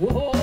Whoa.